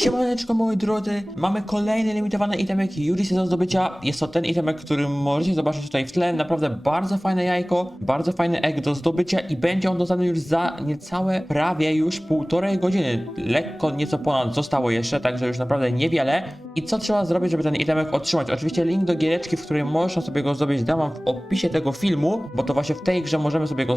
Siemaneczko moi drodzy, mamy kolejny limitowany itemek Jurisy do zdobycia. Jest to ten itemek, który możecie zobaczyć tutaj w tle. Naprawdę bardzo fajne jajko, bardzo fajny egg do zdobycia i będzie on dostępny już za niecałe prawie już półtorej godziny. Lekko nieco ponad zostało jeszcze, także już naprawdę niewiele. I co trzeba zrobić, żeby ten itemek otrzymać? Oczywiście link do giereczki, w której można sobie go zdobyć, dam wam w opisie tego filmu, bo to właśnie w tej grze możemy sobie go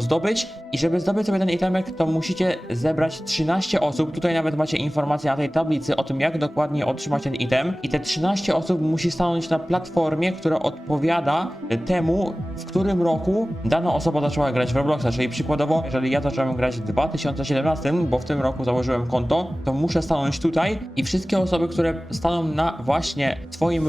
zdobyć. I żeby zdobyć sobie ten itemek, to musicie zebrać 13 osób. Tutaj nawet macie informacje na tej tablicy o tym, jak dokładnie otrzymać ten item. I te 13 osób musi stanąć na platformie, która odpowiada temu, w którym roku dana osoba zaczęła grać w Robloxa. Czyli przykładowo, jeżeli ja zacząłem grać w 2017, bo w tym roku założyłem konto, to muszę stanąć tutaj i wszystkie osoby, które staną na właśnie Twoim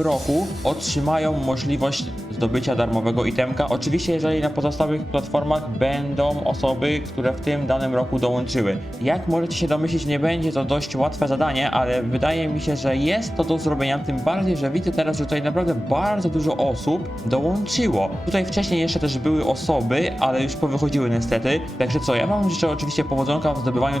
roku, otrzymają możliwość zdobycia darmowego itemka. Oczywiście, jeżeli na pozostałych platformach będą osoby, które w tym danym roku dołączyły. Jak możecie się domyślić, nie będzie to dość łatwe zadanie, ale wydaje mi się, że jest to do zrobienia, tym bardziej, że widzę teraz, że tutaj naprawdę bardzo dużo osób dołączyło. Tutaj wcześniej jeszcze też były osoby, ale już powychodziły niestety. Także co, ja wam życzę oczywiście powodzonka w zdobywaniu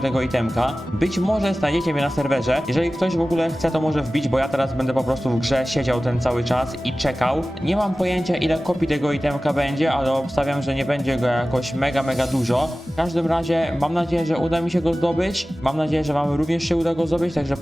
tego itemka. Być może znajdziecie mnie na serwerze. Jeżeli ktoś w ogóle chce, to może wbić, bo ja teraz będę po prostu w grze siedział ten cały czas i czekał. Nie mam pojęcia ile kopii tego itemka będzie, ale obstawiam, że nie będzie go jakoś mega, mega dużo. W każdym razie mam nadzieję, że uda mi się go zdobyć. Mam nadzieję, że wam również się uda go zdobyć, także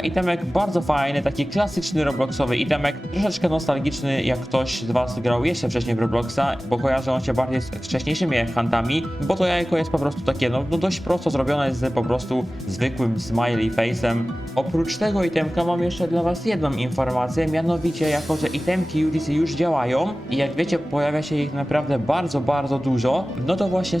Itemek bardzo fajny, taki klasyczny Robloxowy itemek, troszeczkę nostalgiczny, jak ktoś z was grał jeszcze wcześniej w Robloxa, bo kojarzy on się bardziej z wcześniejszymi huntami, bo to jajko jest po prostu takie, no, no dość prosto zrobione z po prostu zwykłym smiley face'em. Oprócz tego itemka mam jeszcze dla was jedną informację, mianowicie jako, że itemki Udisy już działają i jak wiecie pojawia się ich naprawdę bardzo, bardzo dużo, no to właśnie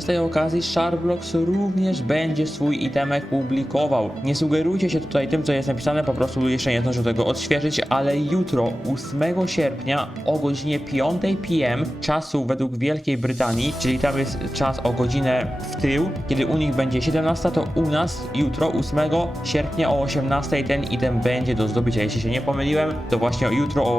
z tej okazji Sharblox również będzie swój itemek publikował. Nie sugerujcie się tutaj tym, co jest napisane, po prostu jeszcze nie zdążę tego odświeżyć, ale jutro, 8 sierpnia o godzinie 5 PM czasu według Wielkiej Brytanii, czyli tam jest czas o godzinę w tył, kiedy u nich będzie 17, to u nas jutro, 8 sierpnia o 18 ten item będzie do zdobycia. Jeśli się nie pomyliłem, to właśnie jutro o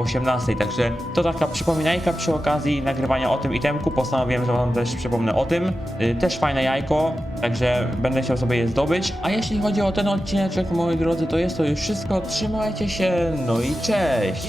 18, także to taka przypominajka przy okazji nagrywania o tym itemku, postanowiłem, że wam też przypomnę o tym. Y, Też fajne jajko, także będę chciał sobie je zdobyć. A jeśli chodzi o ten odcineczek, moi drodzy, to jest to już wszystko. Trzymajcie się, no i cześć!